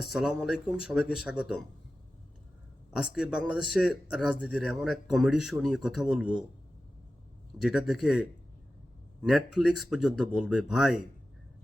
আসসালামু আলাইকুম, সবাইকে স্বাগতম। আজকে বাংলাদেশের রাজনীতির এমন এক কমেডি শো নিয়ে কথা বলব, যেটা দেখে নেটফ্লিক্স পর্যন্ত বলবে, ভাই,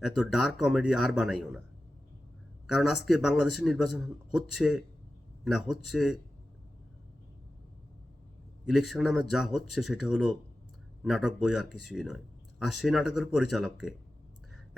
এত ডার্ক কমেডি আর বানাইও না। কারণ আজকে বাংলাদেশের নির্বাচন হচ্ছে, না হচ্ছে ইলেকশন নামে যা হচ্ছে সেটা হলো নাটক বই আর কিছুই নয়। আর সেই নাটকের পরিচালককে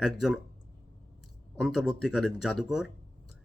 একজন অন্তর্বর্তীকালীন জাদুকর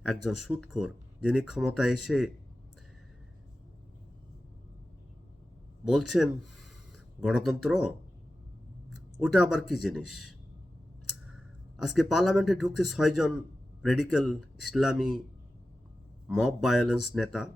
একজন সুদখোর যিনি ক্ষমতায় এসে বলছেন, গণতন্ত্র, ওটা আবার কি জিনিস? আজকে পার্লামেন্টে ঢুকছে ছয়জন রেডিক্যাল ইসলামী মব ভায়োলেন্স নেতা।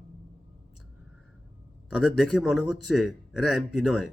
তাদের দেখে মনে হচ্ছে এরা এমপি নয়।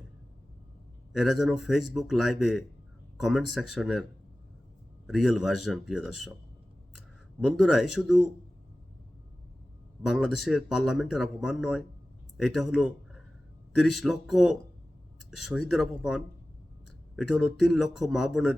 এরা যেন ফেসবুক লাইভে কমেন্ট সেকশনের রিয়েল ভার্সন প্রিয় দর্শক। বন্ধুরা শুধু বাংলাদেশের পার্লামেন্টের অপমান নয়, এটা হলো তিরিশ লক্ষ শহীদের অপমান, এটা হলো তিন লক্ষ মা বোনের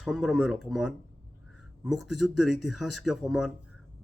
সম্ভ্রমের অপমান, মুক্তিযুদ্ধের ইতিহাসকে অপমান,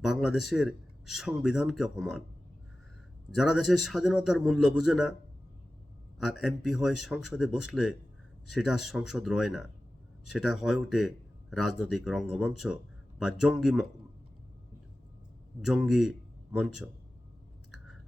বাংলাদেশের সংবিধানকে অপমান। যারা দেশের স্বাধীনতার মূল্য বুঝে না, আর এমপি হয় সংসদে বসলে সেটা সংসদ রয় না, সেটা হয়ে ওঠে রাজনৈতিক রঙ্গমঞ্চ বা জঙ্গি জঙ্গি মঞ্চ।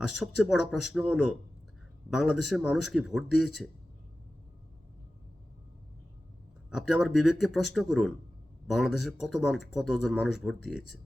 আর সবচেয়ে বড় প্রশ্ন হলো, বাংলাদেশের মানুষ কি ভোট দিয়েছে? আপনি আমার বিবেককে প্রশ্ন করুন, বাংলাদেশের কত মান- কতজন মানুষ ভোট দিয়েছে?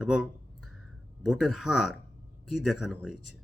এবং ভোটের হার কি দেখানো হয়েছে?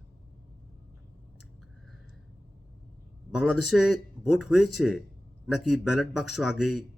বাংলাদেশে ভোট হয়েছে নাকি ব্যালট বাক্স আগেই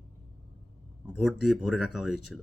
ভোট দিয়ে ভরে রাখা হয়েছিল?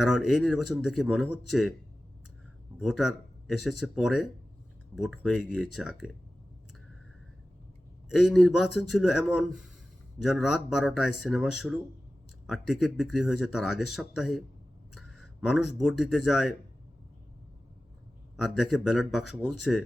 কারণ এই নির্বাচন দেখে মনে হচ্ছে ভোটার এসেছে পরে, ভোট হয়ে গিয়েছে আগে। এই নির্বাচন ছিল এমন যেন রাত বারোটায় সিনেমা শুরু, আর টিকিট বিক্রি হয়েছে তার আগের সপ্তাহে। মানুষ ভোট দিতে যায়, আর দেখে ব্যালট বাক্স বলছে,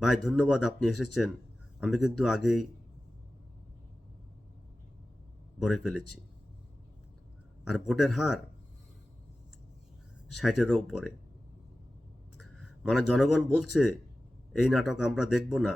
ভাই, ধন্যবাদ, আপনি এসেছেন। আমি কিন্তু আগেই ভরে ফেলেছি। আর ভোটের হার ষাটেরও উপরে। মানে জনগণ বলছে, এই নাটক আমরা দেখব না।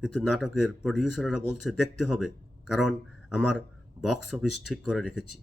কিন্তু নাটকের প্রডিউসাররা বলছে, দেখতে হবে, কারণ আমার বক্স অফিস ঠিক করে রেখেছি।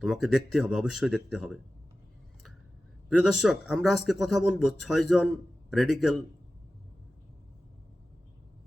তোমাকে দেখতে হবে, অবশ্যই দেখতে হবে। প্রিয় দর্শক, আমরা আজকে কথা বলব ছয়জন রেডিক্যাল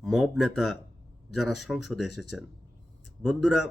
মব নেতা যারা সংসদে এসেছেন। বন্ধুরা,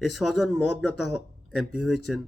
এই ছজন মব নেতা এমপি হয়েছেন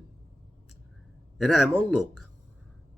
এরা এমন লোক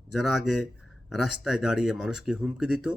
যারা আগে রাস্তায় দাঁড়িয়ে মানুষকে হুমকি দিত।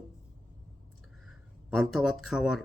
পান্তা ভাত খাওয়ার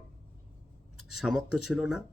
সামর্থ্য ছিল না।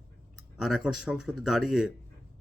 আর এখন সংসদে দাঁড়িয়ে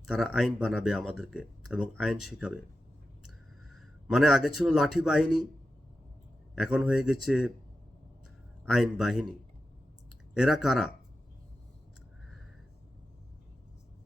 তারা আইন বানাবে আমাদেরকে এবং আইন শেখাবে। মানে আগে ছিল লাঠি বাহিনী, এখন হয়ে গেছে আইন বাহিনী। এরা কারা?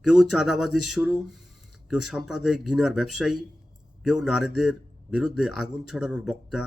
কেউ চাঁদাবাজির শুরু, কেউ সাম্প্রদায়িক ঘৃণার ব্যবসায়ী কেউ নারীদের বিরুদ্ধে আগুন ছড়ানোর বক্তা,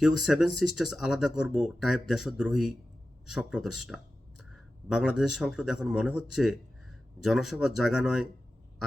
কেউ সেভেন সিস্টার্স আলাদা করব টাইপ দেশদ্রোহী স্বপ্নদ্রষ্টা। বাংলাদেশের সংসদ এখন মনে হচ্ছে জনসভার জায়গা নয়,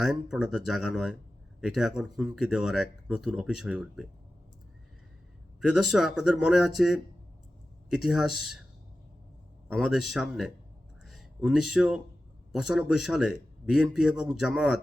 আইন প্রণেতার জায়গা নয়, এটা এখন হুমকি দেওয়ার এক নতুন অফিস হয়ে উঠবে। প্রিয় দর্শক, আপনাদের মনে আছে ইতিহাস আমাদের সামনে। উনিশশো পঁচানব্বই সালে বিএনপি এবং জামাত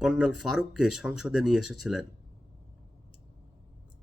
কর্নেল ফারুককে সংসদে নিয়ে এসেছিলেন।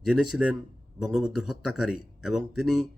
যিনি ছিলেন বঙ্গবন্ধুর হত্যাকারী এবং তিনি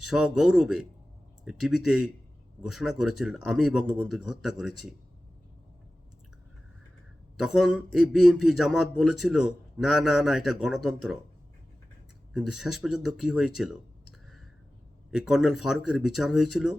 সগৌরবে টিভিতে ঘোষণা করেছিলেন, আমি বঙ্গবন্ধুকে হত্যা করেছি। তখন এই বিএনপি জামাত বলেছিল, না না না, এটা গণতন্ত্র। কিন্তু শেষ পর্যন্ত কি হয়েছিল? এই কর্নেল ফারুকের বিচার হয়েছিল,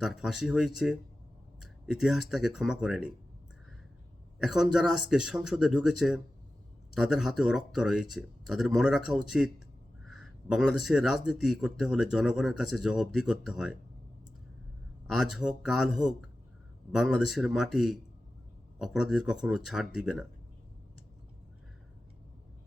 তার ফাঁসি হয়েছে, ইতিহাস তাকে ক্ষমা করেনি। এখন যারা আজকে সংসদে ঢুকেছে, তাদের হাতেও রক্ত রয়েছে। তাদের মনে রাখা উচিত, বাংলাদেশের রাজনীতি করতে হলে জনগণের কাছে জবাবদি করতে হয়। আজ হোক, কাল হোক, বাংলাদেশের মাটি অপরাধীদের কখনো ছাড় দিবে না।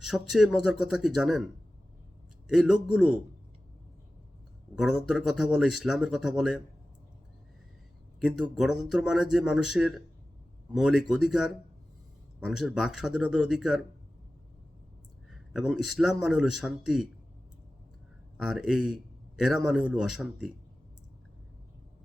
সবচেয়ে মজার কথা কি জানেন? এই লোকগুলো গণতন্ত্রের কথা বলে, ইসলামের কথা বলে, কিন্তু গণতন্ত্র মানে যে মানুষের মৌলিক অধিকার, মানুষের বাক স্বাধীনতার অধিকার এবং ইসলাম মানে হলো শান্তি আর এই এরা মানে হলো অশান্তি।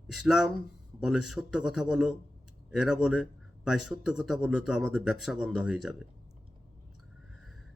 ইসলাম বলে সত্য কথা বলো, এরা বলে ভাই সত্য কথা বললে তো আমাদের ব্যবসা বন্ধ হয়ে যাবে।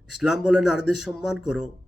ইসলাম বলে নারীদের সম্মান করো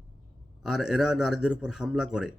আর এরা নারীদের উপর হামলা করে।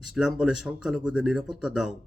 ইসলাম বলে সংখ্যালঘুদের নিরাপত্তা দাও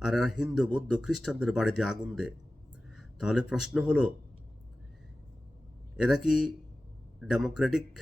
আর এরা হিন্দু, বৌদ্ধ, খ্রিস্টানদের বাড়িতে আগুন দেয়। তাহলে প্রশ্ন হলো, এরা কি ডেমোক্রেটিক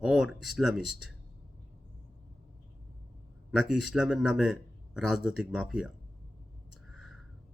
অর ইসলামিস্ট? নাকি ইসলামের নামে রাজনৈতিক মাফিয়া?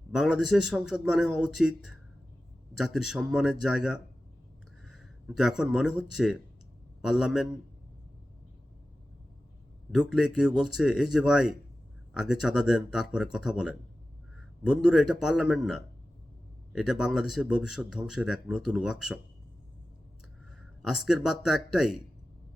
বাংলাদেশের সংসদ মানে হওয়া উচিত জাতির সম্মানের জায়গা। কিন্তু এখন মনে হচ্ছে পার্লামেন্ট ঢুকলে কেউ বলছে, এই যে ভাই, আগে চাঁদা দেন, তারপরে কথা বলেন। বন্ধুরা, এটা পার্লামেন্ট না। এটা বাংলাদেশের ভবিষ্যৎ ধ্বংসের এক নতুন ওয়ার্কশপ আজকের বার্তা একটাই,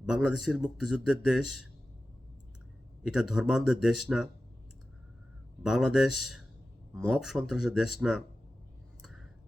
বাংলাদেশের মুক্তিযুদ্ধের দেশ, এটা ধর্মান্ধের দেশ না। বাংলাদেশ মব সন্ত্রাসের দেশ না।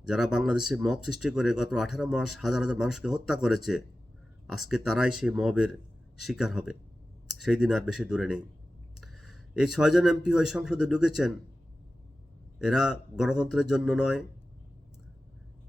যারা বাংলাদেশে মব সৃষ্টি করে গত আঠারো মাস হাজার হাজার মানুষকে হত্যা করেছে, আজকে তারাই সেই মবের শিকার হবে। সেই দিন আর বেশি দূরে নেই। এই ছয়জন এমপি হয়ে সংসদে ঢুকেছেন, এরা গণতন্ত্রের জন্য নয়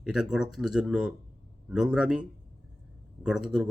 এটা গণতন্ত্রের জন্য নোংরামি, গণতন্ত্রের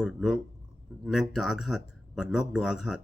ন্যাংটা আঘাত বা নগ্ন আঘাত।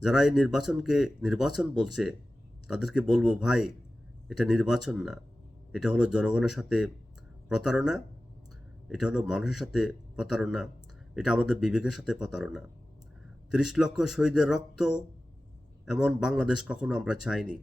যারা এই নির্বাচনকে, নির্বাচন বলছে, তাদেরকে বলব, ভাই, এটা নির্বাচন না। এটা হলো জনগণের সাথে প্রতারণা, এটা হলো মানুষের সাথে প্রতারণা, এটা আমাদের বিবেকের সাথে প্রতারণা। তিরিশ লক্ষ শহীদের রক্ত এমন বাংলাদেশ কখনো আমরা চাইনি।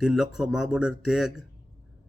তিন লক্ষ মা বোনের ত্যাগ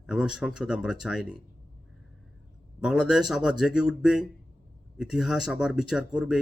এমন সংসদ আমরা চাইনি। বাংলাদেশ আবার জেগে উঠবে, ইতিহাস আবার বিচার করবে।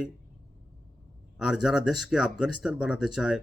আর যারা দেশকে আফগানিস্তান বানাতে চায়,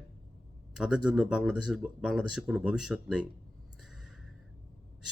তাদের জন্য বাংলাদেশের বাংলাদেশে কোনো ভবিষ্যৎ নেই।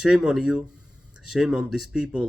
Shame on you shame on this people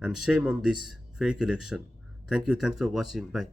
and shame on this fake election thank you thank for watching bye